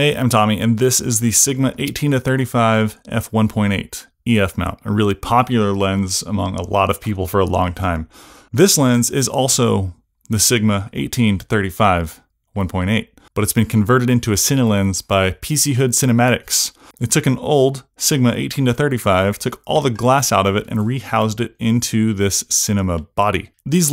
Hey, I'm Tommy, and this is the Sigma 18 to 35 f1.8 EF mount, a really popular lens among a lot of people for a long time. This lens is also the Sigma 18 to 35 1.8, but it's been converted into a cine lens by PC Hood Cinematics. It took an old Sigma 18 to 35, took all the glass out of it, and rehoused it into this cinema body. These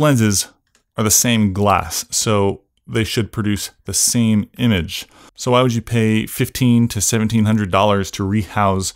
lenses are the same glass, so they should produce the same image. So why would you pay 15 to $1,700 to rehouse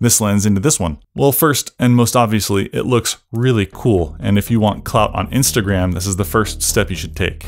this lens into this one? Well, first and most obviously, it looks really cool. And if you want clout on Instagram, this is the first step you should take.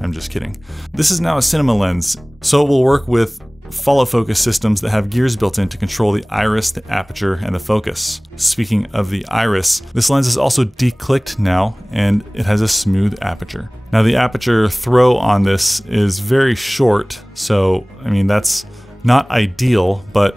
I'm just kidding. This is now a cinema lens, so it will work with follow focus systems that have gears built in to control the iris, the aperture, and the focus. Speaking of the iris, this lens is also declicked now and it has a smooth aperture. Now the aperture throw on this is very short, so I mean that's not ideal, but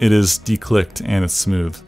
it is declicked and it's smooth.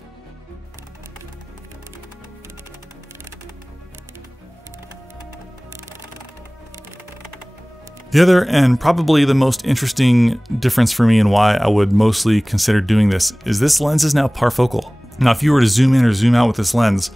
The other and probably the most interesting difference for me and why I would mostly consider doing this is this lens is now parfocal. Now if you were to zoom in or zoom out with this lens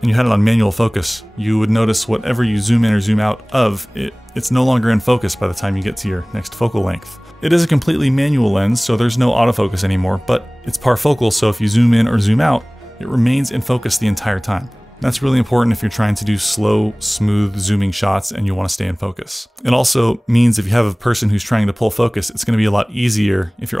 and you had it on manual focus, you would notice whatever you zoom in or zoom out of, it, it's no longer in focus by the time you get to your next focal length. It is a completely manual lens, so there's no autofocus anymore, but it's parfocal, so if you zoom in or zoom out, it remains in focus the entire time. That's really important if you're trying to do slow, smooth zooming shots and you want to stay in focus. It also means if you have a person who's trying to pull focus, it's going to be a lot easier if you're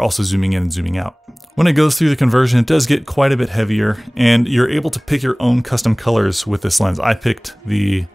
also zooming in and zooming out. When it goes through the conversion, it does get quite a bit heavier and you're able to pick your own custom colors with this lens. I picked the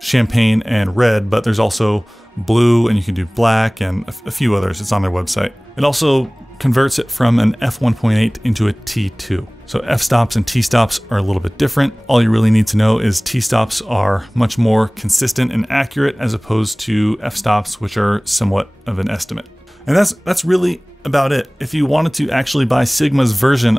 champagne and red, but there's also blue and you can do black and a few others. It's on their website. It also converts it from an f1.8 into a T2. So f-stops and t-stops are a little bit different. All you really need to know is t-stops are much more consistent and accurate as opposed to f-stops, which are somewhat of an estimate. And that's that's really about it. If you wanted to actually buy Sigma's version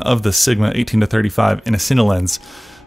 of the Sigma 18 to 35 in a cine lens,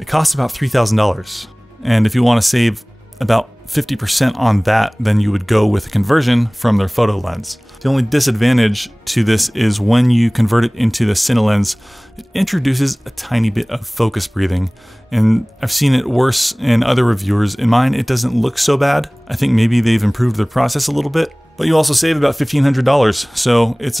it costs about $3,000. And if you want to save about 50% on that, then you would go with a conversion from their photo lens. The only disadvantage to this is when you convert it into the cine lens, it introduces a tiny bit of focus breathing. And I've seen it worse in other reviewers. In mine, it doesn't look so bad. I think maybe they've improved their process a little bit. But you also save about $1,500, so it's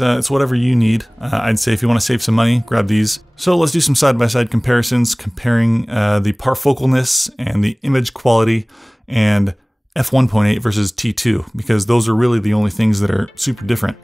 uh, it's whatever you need. Uh, I'd say if you want to save some money, grab these. So let's do some side-by-side -side comparisons, comparing uh, the parfocalness and the image quality and f1.8 versus T2 because those are really the only things that are super different.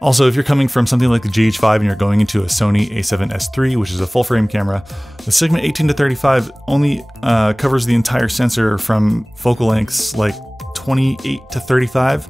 Also, if you're coming from something like the GH5 and you're going into a Sony a7S III, which is a full frame camera, the Sigma 18 to 35 only uh, covers the entire sensor from focal lengths like 28 to 35.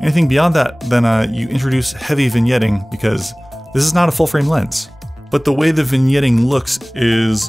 Anything beyond that, then uh, you introduce heavy vignetting because this is not a full frame lens. But the way the vignetting looks is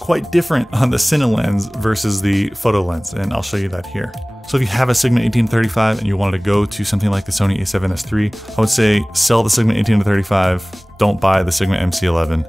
quite different on the Cine lens versus the photo lens, and I'll show you that here. So if you have a Sigma 1835 and you wanted to go to something like the Sony a7S III, I would say sell the Sigma 1835, don't buy the Sigma MC11.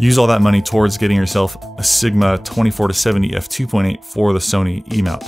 Use all that money towards getting yourself a Sigma 24 to 70 f2.8 for the Sony E-mount.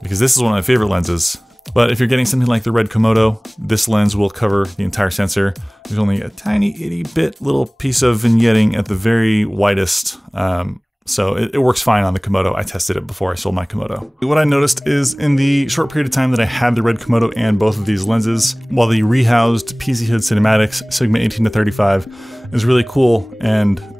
Because this is one of my favorite lenses. But if you're getting something like the Red Komodo, this lens will cover the entire sensor. There's only a tiny itty bit little piece of vignetting at the very widest um, so it, it, works fine on the Komodo. I tested it before I sold my Komodo. What I noticed is in the short period of time that I had the Red Komodo and both of these lenses, while the rehoused PC Hood Cinematics Sigma 18 to 35 is really cool and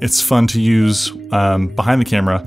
it's fun to use um, behind the camera,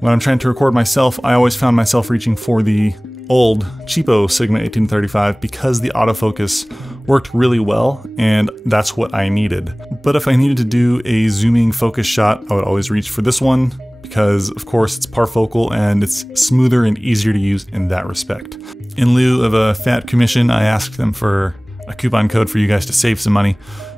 when I'm trying to record myself, I always found myself reaching for the old cheapo Sigma 1835 because the autofocus worked really well and that's what I needed. But if I needed to do a zooming focus shot, I would always reach for this one because of course it's parfocal and it's smoother and easier to use in that respect. In lieu of a fat commission, I asked them for a coupon code for you guys to save some money.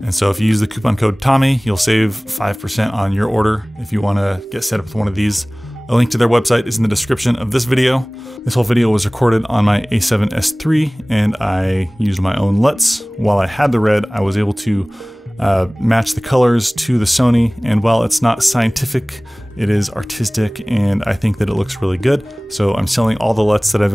And so if you use the coupon code Tommy, you'll save 5% on your order if you want to get set up with one of these. A link to their website is in the description of this video. This whole video was recorded on my a7S III and I used my own LUTs. While I had the red, I was able to uh, match the colors to the Sony and while it's not scientific, it is artistic and I think that it looks really good. So I'm selling all the LUTs that I've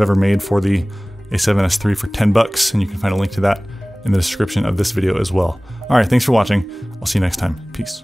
ever made for the a7S III for 10 bucks and you can find a link to that in the description of this video as well. All right, thanks for watching. I'll see you next time. Peace.